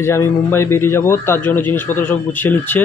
এই যে আমি মুম্বাই বেরিয়ে যাব, তার জন্য জিনিসপত্র সব গুছিয়ে নিচ্ছে।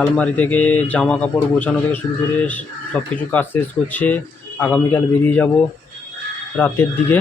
আলমারি থেকে জামা কাপড় গোছানো থেকে শুরু করে সব কিছু কাজ শেষ করছে। আগামীকাল বেরিয়ে যাব রাতের দিকে।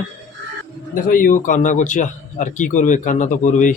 দেখো ইও কান্না করছে, আর কি করবে? কান্না তো করবেই।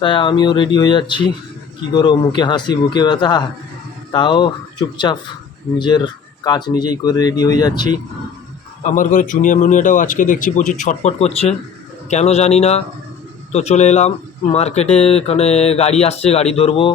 তাই আমিও রেডি হয়ে যাচ্ছি। কি করো, মুখে হাসি, বুকে ব্যথা। তাও চুপচাপ নিজের কাজ নিজেই করে রেডি হয়ে যাচ্ছি। আমার ঘরে চুনিয়া মুনিয়াটাও আজকে দেখছি প্রচুর ছটফট করছে। কেন জানি না তো চলে এলাম মার্কেটে, এখানে গাড়ি আসছে, গাড়ি ধরবো।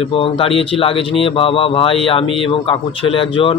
এবং দাঁড়িয়েছি লাগেজ নিয়ে, বাবা, ভাই, আমি এবং কাকুর ছেলে একজন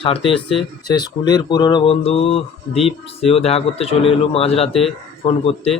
ছাড়তে এসছে। সে স্কুলের পুরনো বন্ধু দীপ, সেও দেখা করতে চলে এলো মাঝরাতে ফোন করতে।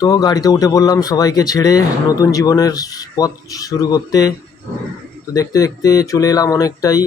তো গাড়িতে উঠে পড়লাম সবাইকে ছেড়ে নতুন জীবনের পথ শুরু করতে। তো দেখতে দেখতে চলে এলাম অনেকটাই।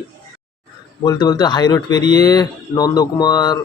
বলতে বলতে হাই রোড পেরিয়ে নন্দকুমার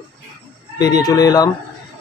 পেরিয়ে চলে এলাম।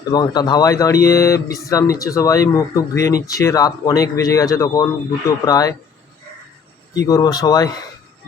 এবং একটা ধাবায় দাঁড়িয়ে বিশ্রাম নিচ্ছে সবাই, মুখ টুক ধুয়ে নিচ্ছে, রাত অনেক বেজে গেছে তখন দুটো প্রায়। কি করব সবাই?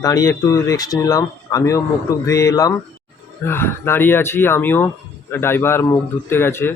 দাঁড়িয়ে একটু রেস্ট নিলাম, আমিও মুখ টুক ধুয়ে এলাম। দাঁড়িয়ে আছি, আমিও। ড্রাইভার মুখ ধুতে গেছে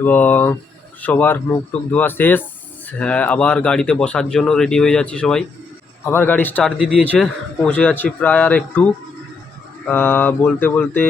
এবং সবার মুখ টুক ধোয়া শেষ। হ্যাঁ আবার গাড়িতে বসার জন্য রেডি হয়ে যাচ্ছি সবাই। আবার গাড়ি স্টার্ট দিয়ে দিয়েছে, পৌঁছে যাচ্ছি প্রায় আর একটু। বলতে বলতে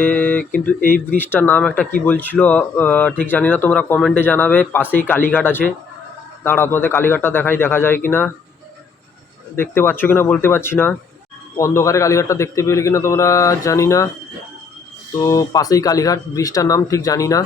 কিন্তু এই ব্রিজটার নাম একটা কি বলছিল ঠিক জানি না, তোমরা কমেন্টে জানাবে, পাশেই কালীঘাট আছে। তার আপনাদের কালীঘাটটা দেখাই, দেখা যায় কি না দেখতে পাচ্ছ কি না বলতে পারছি না। অন্ধকারে কালীঘাটটা দেখতে পেলে কি না তোমরা জানি না। তো পাশেই কালীঘাট, ব্রিজটার নাম ঠিক জানি না।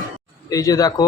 এই যে দেখো,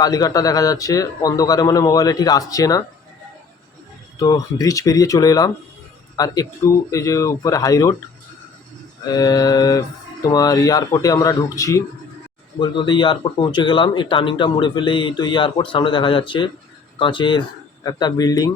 কালীঘাটটা দেখা যাচ্ছে। অন্ধকারে মানে মোবাইলে ঠিক আসছে না। তো ব্রিজ পেরিয়ে চলে এলাম। আর একটু এই যে উপরে হাই রোড তোমার এয়ারপোর্টে আমরা ঢুকছি। বলতে বলতে এয়ারপোর্ট পৌঁছে গেলাম। এই টার্নিংটা মুড়ে ফেলে এই তো এয়ারপোর্ট সামনে দেখা যাচ্ছে। কাঁচের একটা বিল্ডিং,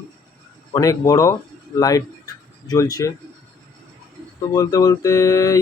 অনেক বড়, লাইট জ্বলছে। তো বলতে বলতে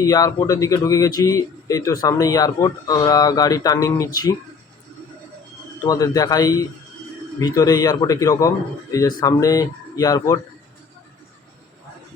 এয়ারপোর্টের দিকে ঢুকে গেছি। এই তো সামনে এয়ারপোর্ট। আমরা গাড়ি টার্নিং নিচ্ছি। তোমাদের দেখাই ভিতরে এয়ারপোর্টে কীরকম। এই যে সামনে এয়ারপোর্ট।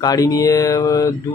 গাড়ি নিয়ে দু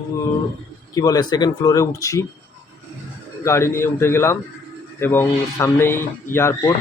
কী বলে সেকেন্ড ফ্লোরে উঠছি। গাড়ি নিয়ে উঠে গেলাম এবং সামনেই এয়ারপোর্ট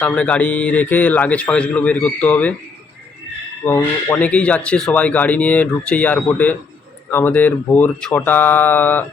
সামনে গাড়ি রেখে লাগেজ ফাগেজগুলো বের করতে হবে। এবং অনেকেই যাচ্ছে, সবাই গাড়ি নিয়ে ঢুকছে এয়ারপোর্টে আমাদের ভোর ছটা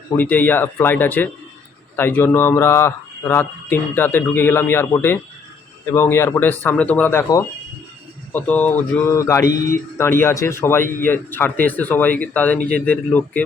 কুড়িতে ফ্লাইট আছে। তাই জন্য আমরা রাত তিনটাতে ঢুকে গেলাম এয়ারপোর্টে এবং এয়ারপোর্টের সামনে তোমরা দেখো, কত গাড়ি দাঁড়িয়ে আছে। সবাই ইয়ে ছাড়তে এসছে সবাই, তাদের নিজেদের লোককে।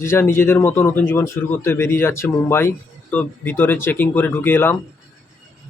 যে যা নিজেদের মতো নতুন জীবন শুরু করতে বেরিয়ে যাচ্ছে মুম্বাই। তো ভিতরে চেকিং করে ঢুকে এলাম।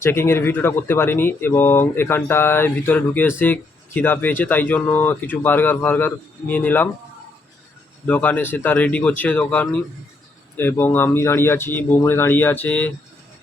চেকিংয়ের ভিডিওটা করতে পারিনি এবং এখানটায় ভিতরে ঢুকে এসে খিদা পেয়েছে, তাই জন্য কিছু বার্গার ফার্গার নিয়ে নিলাম। দোকানে সে তার রেডি করছে দোকান। এবং আমি দাঁড়িয়ে আছি, বৌমনে দাঁড়িয়ে আছে।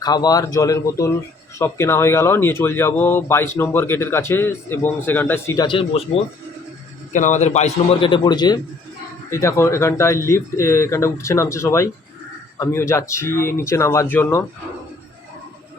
খাবার, জলের বোতল সব কেনা হয়ে গেল, নিয়ে চলে যাব বাইশ নম্বর গেটের কাছে এবং সেখানটায় সিট আছে, বসবো। কেন আমাদের বাইশ নম্বর গেটে পড়েছে। এই দেখো, এখানটায় লিফট এখানটায় উঠছে, নামছে সবাই। আমিও যাচ্ছি নিচে নামার জন্য।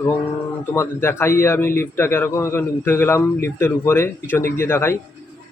এবং তোমাদের দেখাই আমি লিফটটা কীরকম। এখানে উঠে গেলাম লিফটের উপরে, পিছন দিক দিয়ে দেখাই।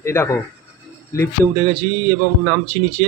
এই দেখো লিফটে উঠে গেছি এবং নামছি নিচে।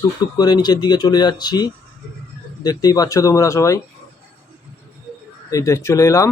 টুকটুক করে নিচের দিকে চলে যাচ্ছি। দেখতেই পাচ্ছ তোমরা সবাই। এই চলে এলাম।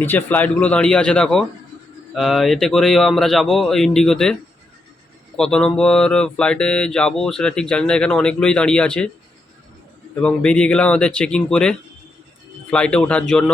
নিচে ফ্লাইটগুলো দাঁড়িয়ে আছে, দেখো। এতে করেই আমরা যাব ইন্ডিগোতে কত নম্বর ফ্লাইটে যাব সেটা ঠিক জানি না, এখানে অনেকগুলোই দাঁড়িয়ে আছে। এবং বেরিয়ে গেলাম আমাদের চেকিং করে ফ্লাইটে ওঠার জন্য।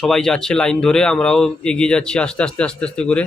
সবাই যাচ্ছে লাইন ধরে, আমরাও এগিয়ে যাচ্ছি আস্তে আস্তে আস্তে আস্তে করে।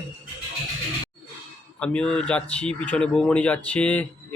আমিও যাচ্ছি, পিছনে বৌমণি যাচ্ছে,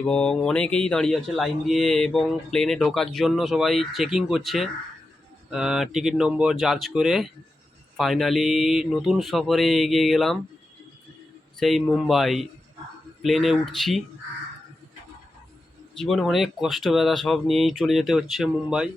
এবং অনেকেই দাঁড়িয়ে আছে লাইন দিয়ে, এবং প্লেনে ঢোকার জন্য সবাই চেকিং করছে টিকিট নম্বর চার্জ করে। ফাইনালি নতুন সফরে এগিয়ে গেলাম। সেই মুম্বাই প্লেনে উঠছি। জীবনে অনেক কষ্ট ব্যথা সব নিয়েই চলে যেতে হচ্ছে মুম্বাই।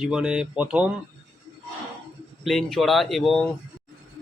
জীবনে প্রথম প্লেন চড়া এবং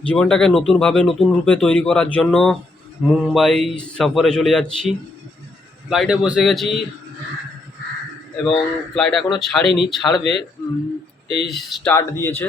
জীবনটাকে নতুনভাবে, নতুন রূপে তৈরি করার জন্য মুম্বাই সফরে চলে যাচ্ছি। ফ্লাইটে বসে গেছি এবং ফ্লাইট এখনও ছাড়েনি, ছাড়বে এই স্টার্ট দিয়েছে।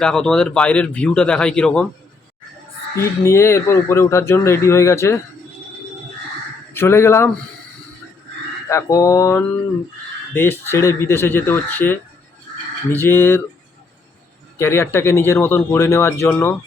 দেখো, তোমাদের বাইরের ভিউটা দেখায় কীরকম। স্পিড নিয়ে এরপর উপরে ওঠার জন্য রেডি হয়ে গেছে। চলে গেলাম। এখন দেশ ছেড়ে বিদেশে যেতে হচ্ছে। নিজের ক্যারিয়ারটাকে নিজের মতন গড়ে নেওয়ার জন্য।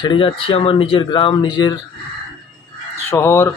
ছেড়ে যাচ্ছি আমার নিজের গ্রাম, নিজের শহর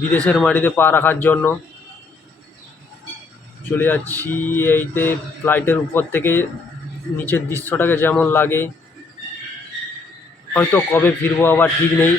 বিদেশের মাটিতে পা রাখার জন্য। চলে যাচ্ছি এইতে ফ্লাইটের উপর থেকে। নিচের দৃশ্যটাকে যেমন লাগে। হয়তো কবে ফিরবো আবার ঠিক নেই।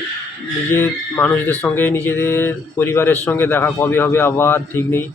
নিজের মানুষদের সঙ্গে, নিজেদের পরিবারের সঙ্গে দেখা কবে হবে আবার ঠিক নেই।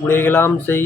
উড়ে গেলাম সেই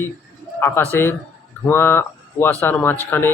আকাশের ধোঁয়া কুয়াশার মাঝখানে।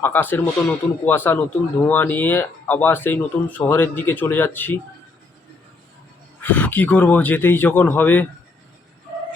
আকাশের মতো নতুন কুয়াশা, নতুন ধোঁয়া নিয়ে আবার সেই নতুন শহরের দিকে চলে যাচ্ছি। কি করব, যেতেই যখন হবে।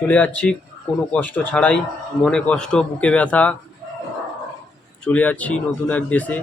চলে যাচ্ছি, কোনো কষ্ট ছাড়াই। মনে কষ্ট, বুকে ব্যথা। চলে যাচ্ছি নতুন এক দেশে।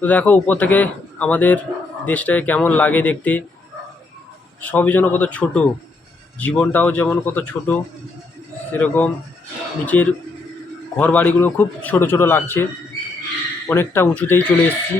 তো দেখো, উপর থেকে আমাদের দেশটাকে কেমন লাগে দেখতে। সবই যেন কত ছোট। জীবনটাও যেমন কত ছোট, সেরকম নিচের ঘর বাড়িগুলো খুব ছোট ছোট লাগছে। অনেকটা উঁচুতেই চলে এসেছি।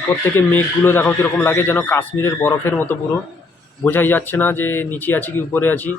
উপর থেকে মেঘগুলো দেখো কীরকম লাগে, যেন কাশ্মীরের বরফের মতো পুরো। বোঝাই যাচ্ছে না যে নিচে আছি কি উপরে আছি।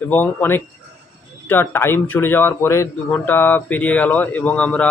এবং অনেকটা টাইম চলে যাওয়ার পরে দু ঘণ্টা পেরিয়ে গেল এবং আমরা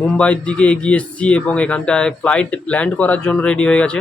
মুম্বাইয়ের দিকে এগিয়ে এসেছি এবং এখানটায় ফ্লাইট ল্যান্ড করার জন্য রেডি হয়ে গেছে।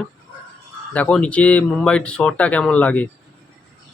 দেখো, নিচে মুম্বাই শহরটা কেমন লাগে?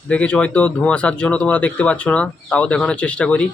দেখেছ হয়তো ধোঁয়াশার জন্য তোমরা দেখতে পাচ্ছ না, তাও দেখানোর চেষ্টা করি।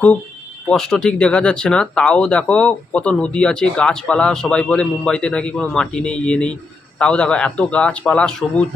খুব স্পষ্ট ঠিক দেখা যাচ্ছে না, তাও দেখো কত নদী আছে, গাছপালা, সবাই বলে মুম্বাইতে নাকি কোনো মাটি নেই ইয়ে নেই। তাও দেখো, এত গাছপালা, সবুজ,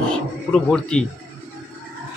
পুরো ভর্তি।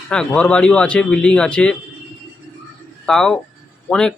হ্যাঁ ঘর বাড়িও আছে বিল্ডিং আছে। তাও অনেক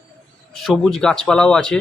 সবুজ গাছপালাও আছে।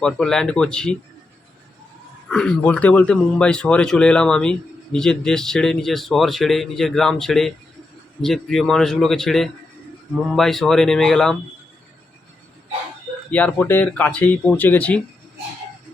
পরপর ল্যান্ড করছি। বলতে বলতে মুম্বাই শহরে চলে এলাম আমি। নিজের দেশ ছেড়ে, নিজের শহর ছেড়ে, নিজের গ্রাম ছেড়ে, নিজের প্রিয় মানুষগুলোকে ছেড়ে মুম্বাই শহরে নেমে গেলাম। এয়ারপোর্টের কাছেই পৌঁছে গেছি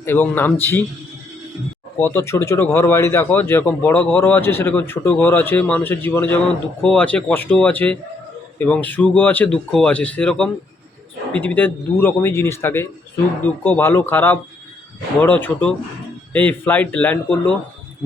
এবং নামছি। কত ছোট ছোট ঘর বাড়ি দেখো, যেরকম বড় ঘরও আছে, সেরকম ছোট ঘর আছে, মানুষের জীবনে যেমন দুঃখও আছে, কষ্টও আছে, এবং সুখও আছে, দুঃখও আছে, সেরকম পৃথিবীতে দু রকমই জিনিস থাকে, সুখ, দুঃখ, ভালো, খারাপ, বড়, ছোট। এই ফ্লাইট ল্যান্ড করল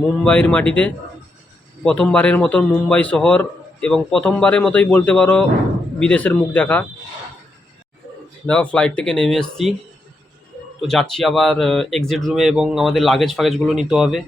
মুম্বাইয়ের মাটিতে, প্রথমবারের মতন মুম্বাই শহর, এবং প্রথমবারের মতোই বলতে পারো বিদেশের মুখ দেখা। দেখো ফ্লাইট থেকে নেমে এসেছি। তো যাচ্ছি আবার এক্সিট রুমে এবং আমাদের লাগেজ ফাগেজগুলো নিতে হবে।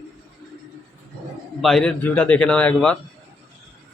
বাইরের ভিউটা দেখে নাও একবার।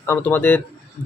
আমি তোমাদের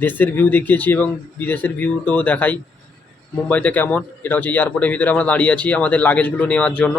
দেশের ভিউ দেখিয়েছি এবং বিদেশের ভিউটাও দেখাই। মুম্বাইতে কেমন? এটা হচ্ছে এয়ারপোর্টের ভিতরে আমরা দাঁড়িয়ে আছি আমাদের লাগেজগুলো নেওয়ার জন্য।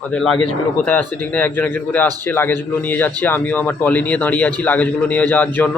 আমাদের লাগেজগুলো কোথায় আসছে ঠিক না একজন একজন করে আসছে লাগেজগুলো নিয়ে যাচ্ছে। আমিও আমার টলি নিয়ে দাঁড়িয়ে আছি লাগেজগুলো নিয়ে যাওয়ার জন্য।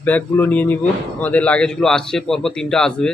ব্যাগগুলো নিয়ে নিব। আমাদের লাগেজগুলো আসছে, পরপর তিনটা আসবে।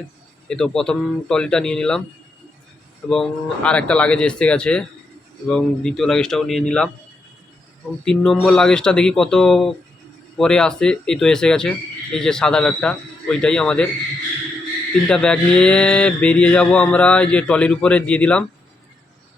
এই তো প্রথম টলিটা নিয়ে নিলাম। এবং আর একটা লাগেজ এসে গেছে এবং দ্বিতীয় লাগেজটাও নিয়ে নিলাম। এবং তিন নম্বর লাগেজটা দেখি কত পরে আসে, এই তো এসে গেছে। এই যে সাদা ব্যাগটা, ওইটাই আমাদের। তিনটা ব্যাগ নিয়ে বেরিয়ে যাব আমরা এই যে টলির উপরে দিয়ে দিলাম।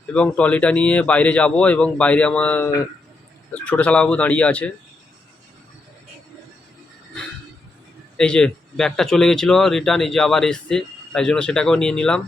এবং ট্রলিটা নিয়ে বাইরে যাব এবং বাইরে আমার ছোটো শালাবাবু দাঁড়িয়ে আছে। এই যে ব্যাগটা চলে গেছিল রিটার্ন এই যে আবার এসছে, তাই জন্য সেটাকেও নিয়ে নিলাম।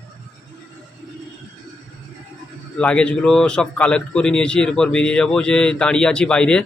লাগেজগুলো সব কালেক্ট করে নিয়েছি, এরপর বেরিয়ে যাব যে দাঁড়িয়ে আছি বাইরে।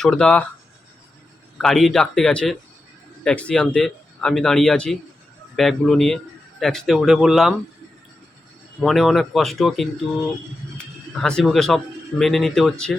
ছোটদা গাড়ি ডাকতে গেছে ট্যাক্সি আনতে, আমি দাঁড়িয়ে আছি ব্যাগগুলো নিয়ে। ট্যাক্সিতে উঠে পড়লাম। মনে অনেক কষ্ট, কিন্তু হাসি মুখে সব মেনে নিতে হচ্ছে।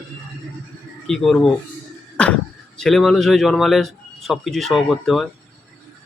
কি করব? ছেলে মানুষ হয়ে জন্মালে সব কিছুই সহ করতে হয়।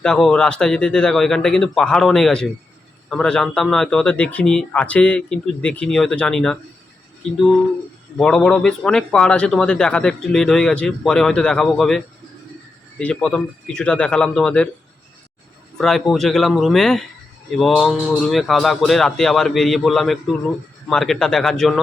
দেখো, রাস্তায় যেতে যেতে দেখো এখানটা কিন্তু পাহাড় অনেক আছে। আমরা জানতাম না, হয়তো হয়তো দেখিনি, আছে কিন্তু দেখিনি, হয়তো জানি না। কিন্তু বড় বড় বেশ অনেক পাহাড় আছে তোমাদের দেখাতে, একটু লেট হয়ে গেছে, পরে হয়তো দেখাবো কবে। এই যে প্রথম কিছুটা দেখালাম তোমাদের। প্রায় পৌঁছে গেলাম রুমে এবং রুমে খাওয়া দাওয়া করে রাতে আবার বেরিয়ে পড়লাম একটু মার্কেটটা দেখার জন্য।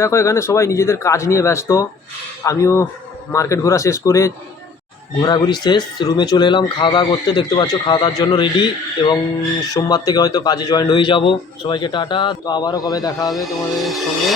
দেখো এখানে সবাই নিজেদের কাজ নিয়ে ব্যস্ত। আমিও মার্কেট ঘোরা শেষ করে ঘোরাঘুরি শেষ, রুমে চলে এলাম খাওয়া দাওয়া করতে। দেখতে পাচ্ছ খাওয়া দাওয়ার জন্য রেডি এবং সোমবার থেকে হয়তো কাজে জয়েন হয়ে যাব। সবাইকে টাটা। তো আবারও কবে দেখা হবে তোমাদের সঙ্গে?